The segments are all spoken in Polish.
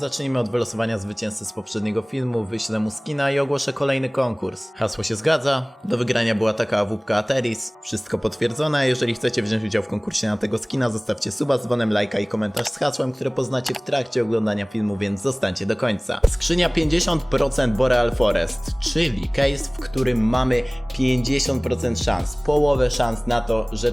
zacznijmy od wylosowania zwycięzcy z poprzedniego filmu, wyślę mu skina i ogłoszę kolejny konkurs. Hasło się zgadza, do wygrania była taka awupka Ateris, wszystko potwierdzone, jeżeli chcecie wziąć udział w konkursie na tego skina, zostawcie suba z dzwonem, lajka i komentarz z hasłem, które poznacie w trakcie oglądania filmu, więc zostańcie do końca. Skrzynia 50% Boreal Forest, czyli case, w którym mamy 50% szans, połowę szans na to, że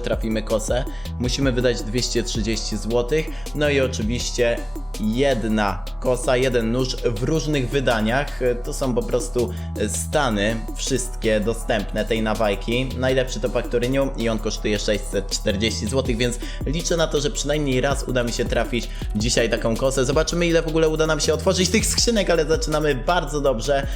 trafimy kosę. Musimy wydać 230 zł, no i oczywiście jedna kosa, jeden nóż w różnych wydaniach. To są po prostu stany, wszystkie dostępne tej nawajki. Najlepszy to Factorynium i on kosztuje 640 zł, więc liczę na to, że przynajmniej raz uda mi się trafić dzisiaj taką kosę. Zobaczymy ile w ogóle uda nam się otworzyć tych skrzynek, ale zaczynamy bardzo dobrze,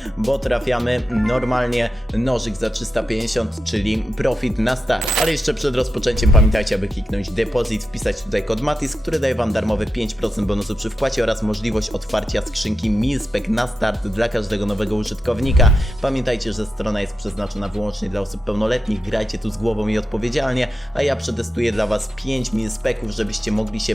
bo trafiamy normalnie nożyk za 350, czyli profit na start. Ale jeszcze przed rozpoczęciem pamiętajcie, aby kliknąć depozyt, wpisać tutaj kod MATIS, który daje Wam darmowe 5% bonusu przy wpłacie oraz możliwość otwarcia skrzynki Milspec na start dla każdego nowego użytkownika. Pamiętajcie, że strona jest przeznaczona wyłącznie dla osób pełnoletnich, grajcie tu z głową i odpowiedzialnie, a ja przetestuję dla Was 5 Milspeców, żebyście mogli się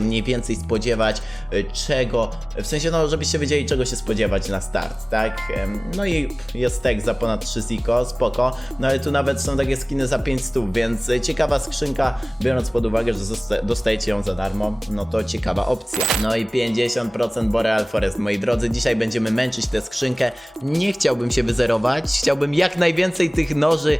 mniej więcej spodziewać y, czego, w sensie no, żebyście wiedzieli czego się spodziewać na start, tak? No i jest tek za ponad 3 ziko, spoko, no ale tu nawet są takie skiny za 5 stów, więc y, ciekawa skrzynka, biorąc pod uwagę, że dostajecie ją za darmo, no to ciekawa opcja. No i 50% Boreal Forest, moi drodzy, dzisiaj będziemy męczyć tę skrzynkę, nie chciałbym się wyzerować, chciałbym jak najwięcej tych noży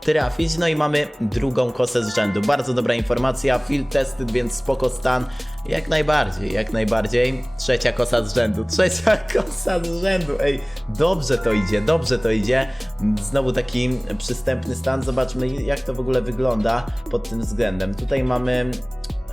trafić, no i mamy drugą kosę z rzędu, bardzo dobra informacja, field tested, więc spoko stan, jak najbardziej, jak najbardziej. Trzecia kosa z rzędu, trzecia kosa z rzędu, ej, dobrze to idzie, dobrze to idzie. Znowu taki przystępny stan, zobaczmy jak to w ogóle wygląda pod tym względem. Tutaj mamy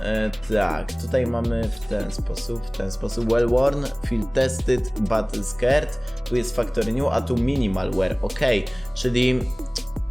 E, tak, tutaj mamy w ten sposób, w ten sposób. Well worn, field tested, battle scared, tu jest factory new, a tu minimal wear, ok, czyli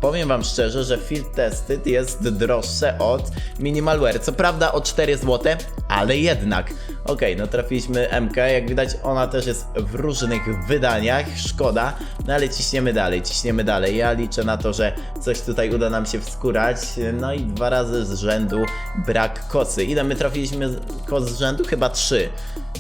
powiem wam szczerze, że field tested jest droższe od minimal wear, co prawda o 4 zł, ale jednak, ok, no trafiliśmy MK, jak widać ona też jest w różnych wydaniach, szkoda, no ale ciśniemy dalej, ciśniemy dalej, ja liczę na to, że coś tutaj uda nam się wskurać, no i dwa razy z rzędu brak kosy. Ile my trafiliśmy kos z rzędu? Chyba trzy.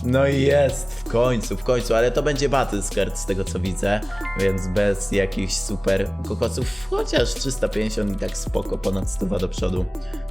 No i jest, w końcu, w końcu, ale to będzie battle skirt z tego co widzę, więc bez jakichś super kokosów, chociaż 350 i tak spoko, ponad 100 do przodu,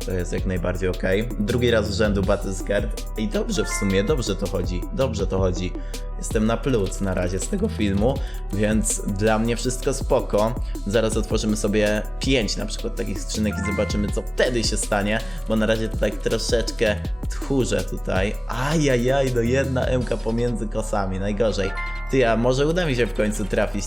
to jest jak najbardziej ok. Drugi raz z rzędu battle skirt i dobrze w sumie, dobrze to chodzi, dobrze to chodzi. Jestem na plus na razie z tego filmu, więc dla mnie wszystko spoko. Zaraz otworzymy sobie 5 na przykład takich skrzynek i zobaczymy co wtedy się stanie, bo na razie to tak troszeczkę tchórzę tutaj. Ajajaj, no jedna MK pomiędzy kosami, najgorzej. Ty, a może uda mi się w końcu trafić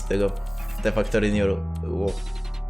tego, te faktory nie... Ło.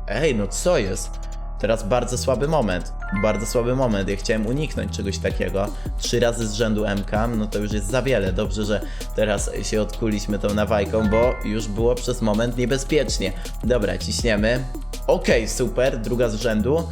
Ej, no co jest? Teraz bardzo słaby moment. Bardzo słaby moment. Ja chciałem uniknąć czegoś takiego. Trzy razy z rzędu MK, no to już jest za wiele. Dobrze, że teraz się odkuliśmy tą nawajką, bo już było przez moment niebezpiecznie. Dobra, ciśniemy. Okej, super. Druga z rzędu.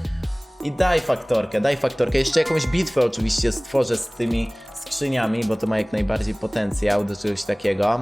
I daj faktorkę, daj faktorkę. Jeszcze jakąś bitwę oczywiście stworzę z tymi skrzyniami, bo to ma jak najbardziej potencjał do czegoś takiego.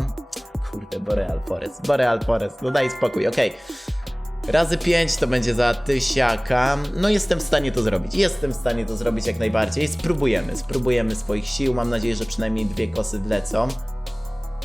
Kurde, Boreal Forest, Boreal Forest, no daj spokój, okej. Razy 5 to będzie za tysiaka. No jestem w stanie to zrobić. Jestem w stanie to zrobić jak najbardziej. Spróbujemy, spróbujemy swoich sił. Mam nadzieję, że przynajmniej dwie kosy wlecą.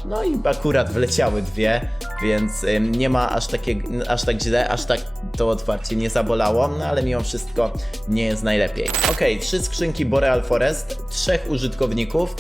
No i akurat wleciały dwie, więc ym, nie ma aż, takie, aż tak źle, aż tak to otwarcie nie zabolało, no ale mimo wszystko nie jest najlepiej. Okej, trzy skrzynki Boreal Forest, trzech użytkowników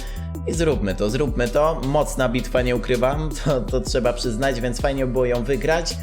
i zróbmy to, zróbmy to. Mocna bitwa, nie ukrywam, to, to trzeba przyznać, więc fajnie było ją wygrać.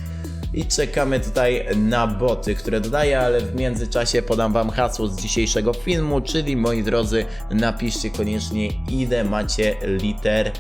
I czekamy tutaj na boty, które dodaję, ale w międzyczasie podam wam hasło z dzisiejszego filmu, czyli moi drodzy, napiszcie koniecznie ile macie liter,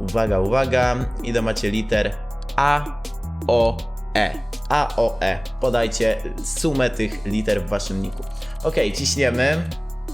uwaga, uwaga, ile macie liter A, O, E. A, O, E. Podajcie sumę tych liter w waszym niku. Ok, ciśniemy.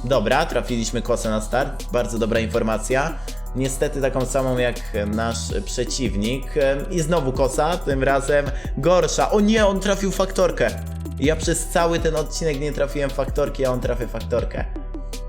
Dobra, trafiliśmy kosę na start. Bardzo dobra informacja. Niestety taką samą jak nasz przeciwnik. I znowu kosa, tym razem gorsza. O nie, on trafił faktorkę. Ja przez cały ten odcinek nie trafiłem faktorki, a on trafi faktorkę.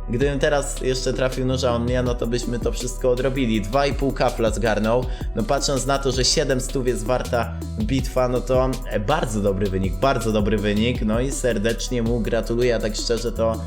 Gdybym teraz jeszcze trafił noża on mnie, no to byśmy to wszystko odrobili. 2,5 kafla zgarnął. No patrząc na to, że 7 stów jest warta bitwa, no to bardzo dobry wynik, bardzo dobry wynik. No i serdecznie mu gratuluję, a tak szczerze to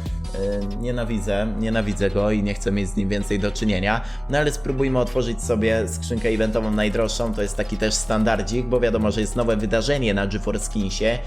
nienawidzę, nienawidzę go i nie chcę mieć z nim więcej do czynienia. No ale spróbujmy otworzyć sobie skrzynkę eventową najdroższą, to jest taki też standardzik, bo wiadomo, że jest nowe wydarzenie na GeForce Skinsie.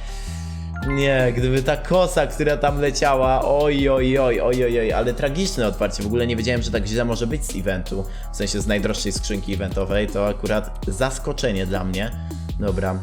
Nie, gdyby ta kosa, która tam leciała, oj, oj, oj, oj, oj, oj, ale tragiczne otwarcie, w ogóle nie wiedziałem, że tak źle może być z eventu, w sensie z najdroższej skrzynki eventowej, to akurat zaskoczenie dla mnie. Dobra,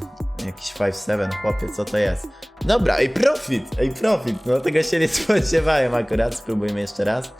jakiś 5-7, chłopie, co to jest? Dobra, ej, profit, ej, profit, no tego się nie spodziewałem akurat, spróbujmy jeszcze raz.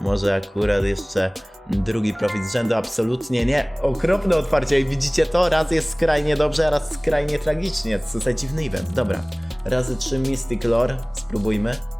Może akurat jeszcze drugi profit z rzędu, absolutnie nie. Okropne otwarcie, i widzicie to? Raz jest skrajnie dobrze, a raz skrajnie tragicznie. Co za dziwny event, dobra. Razy 3 Mystic Lore, spróbujmy.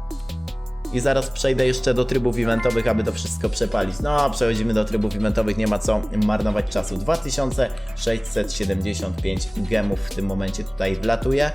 I zaraz przejdę jeszcze do trybów eventowych, aby to wszystko przepalić. No, przechodzimy do trybów eventowych, nie ma co marnować czasu. 2675 gemów w tym momencie tutaj wlatuje.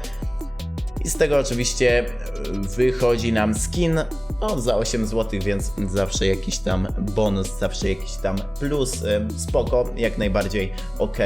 I z tego oczywiście e, wychodzi nam skin no, za 8 zł, więc zawsze jakiś tam bonus, zawsze jakiś tam plus. e, Spoko, jak najbardziej ok,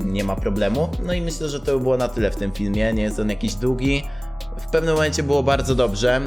nie ma problemu. No i myślę, że to by było na tyle w tym filmie. Nie jest on jakiś długi. W pewnym momencie było bardzo dobrze.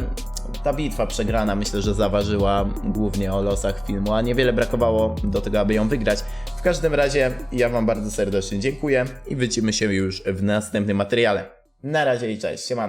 Ta bitwa przegrana myślę, że zaważyła głównie o losach filmu, a niewiele brakowało do tego, aby ją wygrać. W każdym razie ja Wam bardzo serdecznie dziękuję i widzimy się już w następnym materiale. Na razie i cześć, siemano.